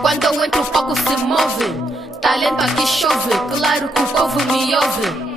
Quando eu entro o fogo se move Talento aqui chove. Claro que o povo me ouve.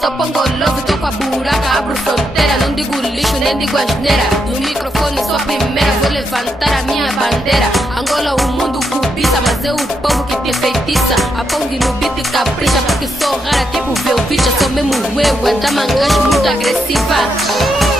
Só pongo love, tô com a buraca Abro fronteira, não digo lixo nem digo asneira. No microfone sou a primeira Vou levantar a minha bandeira. Angola o mundo cobiça Mas é o povo que te feitiça. A Pong no beat capricha Porque sou rara tipo Velvicha Sou mesmo eu, a dama muito agressiva.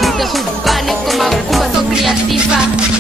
Me derrubar nem como a Cuba sou criativa